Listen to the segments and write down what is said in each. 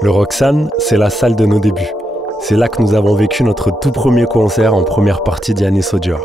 Le Roxane, c'est la salle de nos débuts. C'est là que nous avons vécu notre tout premier concert en première partie d'Yannis Audio.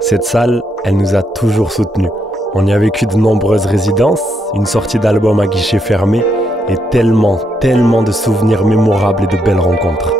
Cette salle, elle nous a toujours soutenus. On y a vécu de nombreuses résidences, une sortie d'album à guichet fermé et tellement, tellement de souvenirs mémorables et de belles rencontres.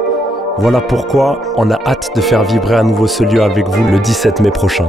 Voilà pourquoi on a hâte de faire vibrer à nouveau ce lieu avec vous le 17 mai prochain.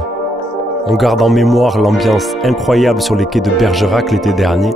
On garde en mémoire l'ambiance incroyable sur les quais de Bergerac l'été dernier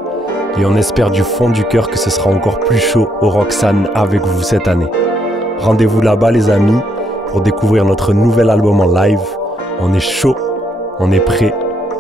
et on espère du fond du cœur que ce sera encore plus chaud au Roxane avec vous cette année. Rendez-vous là-bas les amis pour découvrir notre nouvel album en live. On est chaud, on est prêt.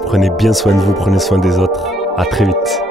Prenez bien soin de vous, prenez soin des autres. À très vite.